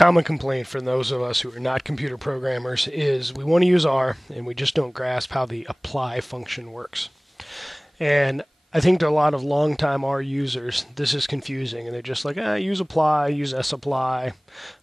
common complaint for those of us who are not computer programmers is we want to use R and we just don't grasp how the apply function works. And I think to a lot of long-time R users, this is confusing, and they're just like, ah, use apply, use sapply,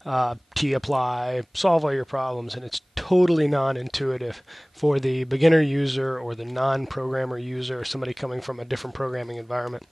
uh, tapply, solve all your problems, and it's totally non-intuitive for the beginner user or the non-programmer user or somebody coming from a different programming environment.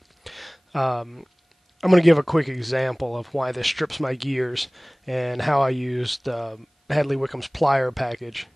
Um, I'm going to give a quick example of why this strips my gears and how I used uh, Hadley Wickham's plyr package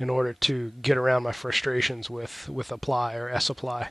in order to get around my frustrations with, with apply or sapply.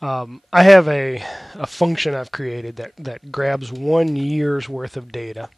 Um, I have a, a function I've created that, that grabs one year's worth of data.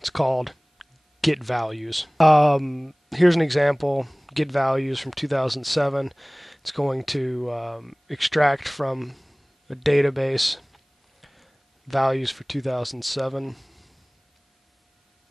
It's called get values. Um, here's an example get values from 2007. It's going to um, extract from a database values for 2007.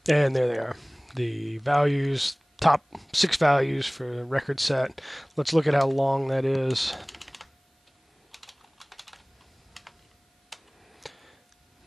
And there they are. The values top six values for the record set. Let's look at how long that is.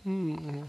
Hmm.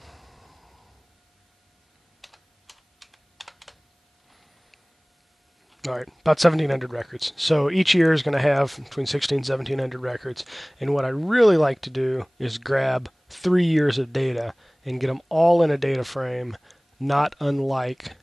All right, about 1,700 records. So each year is going to have between 16 and 1,700 records. And what I really like to do is grab three years of data and get them all in a data frame, not unlike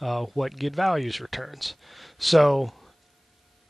uh, what get values returns. So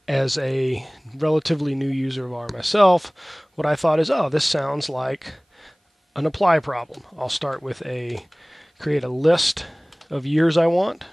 as a relatively new user of R myself, what I thought is, oh, this sounds like an apply problem. I'll start with a create a list of years I want.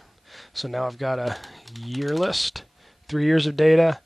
So now I've got a year list, three years of data,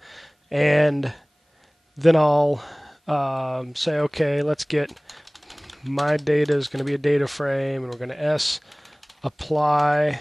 and then I'll um, say, okay, let's get my data is going to be a data frame, and we're going to s apply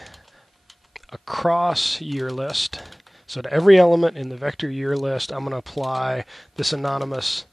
across year list. So to every element in the vector year list, I'm going to apply this anonymous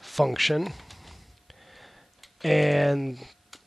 function. And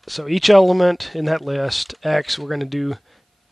so each element in that list, x, we're going to do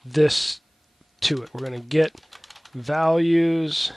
this to it. We're going to get values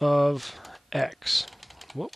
of x. Whoop.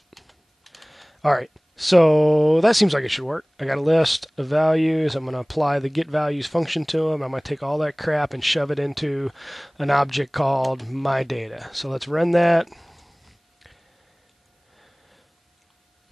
All right. So that seems like it should work. I got a list of values. I'm going to apply the get values function to them. I'm going to take all that crap and shove it into an object called my data. So let's run that.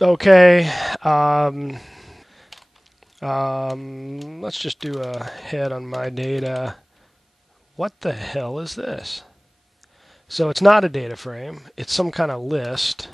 Okay. Um, um, let's just do a head on my data. What the hell is this? So it's not a data frame. It's some kind of list.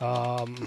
Um,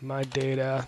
my data.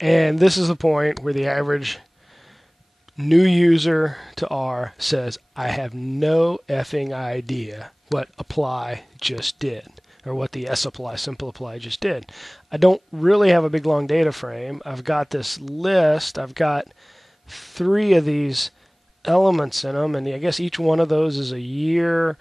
And this is the point where the average new user to R says, I have no effing idea what apply just did or what the sapply simple apply just did. I don't really have a big long data frame. I've got this list. I've got three of these elements in them, and I guess each one of those is a year.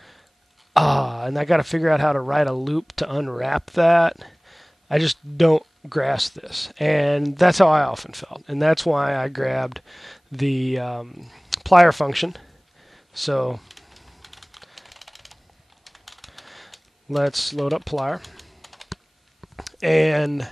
Ah, and I got to figure out how to write a loop to unwrap that. I just don't grasp this. And that's how I often felt. And that's why I grabbed the um, plyr function. So let's load up plyr. And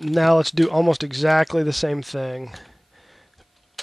now let's do almost exactly the same thing,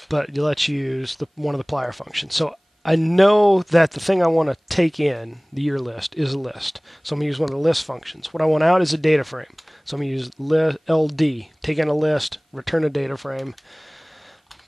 but you let's use the, one of the plyr functions. So I know that the thing I want to take in, the year list, is a list. So I'm going to use one of the list functions. What I want out is a data frame. So I'm going to use LD, take in a list, return a data frame,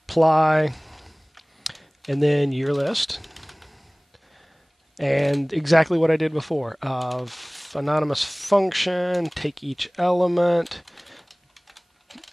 apply, and then year list. And exactly what I did before. Of uh, anonymous function, take each element,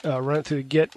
uh, run it through the get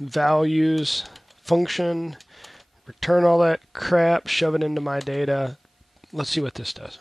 values function, return all that crap, shove it into my data. Let's see what this does.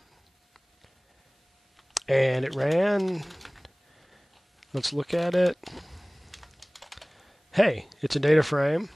And it ran. Let's look at it. Hey, it's a data frame.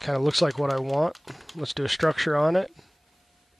Kind of looks like what I want. Let's do a structure on it.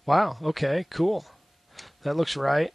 Wow, okay, cool. That looks right.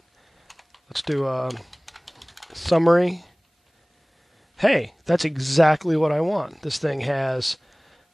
Let's do a summary. Hey, that's exactly what I want. This thing has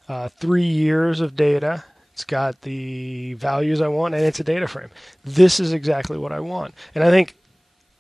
uh, three years of data. It's got the values I want, and it's a data frame. This is exactly what I want. And I think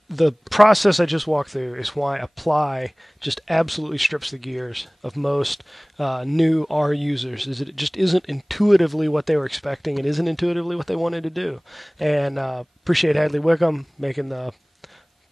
the process I just walked through is why apply just absolutely strips the gears of most uh, new R users. Is it just isn't intuitively what they were expecting. It isn't intuitively what they wanted to do. And uh, appreciate Hadley Wickham making the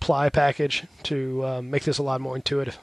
apply package to uh, make this a lot more intuitive.